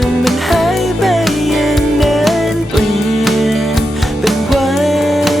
จะมันหายไปอย่างนั้นเปลี่ยนเป็นวั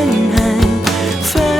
นแห่งฝั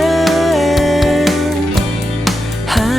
นหา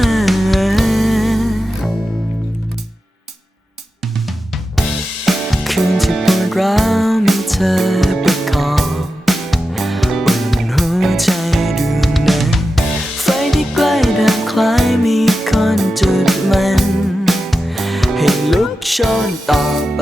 คืนที่ปวดร้าวมีเธอประคองอุ่นหัวใจ ชนต่อไป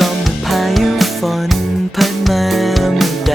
ลมพายุฝนพัดมาเมื่อใด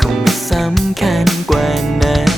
คงไม่สำคัญกว่านั้น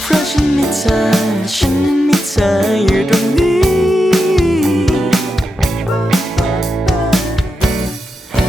เพราะฉันมีเธอ ฉันนั้นมีเธออยู่ตรงนี้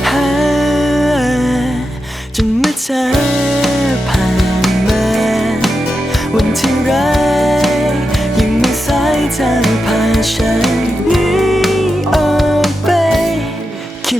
ห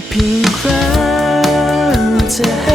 เพียงครั้งจะให้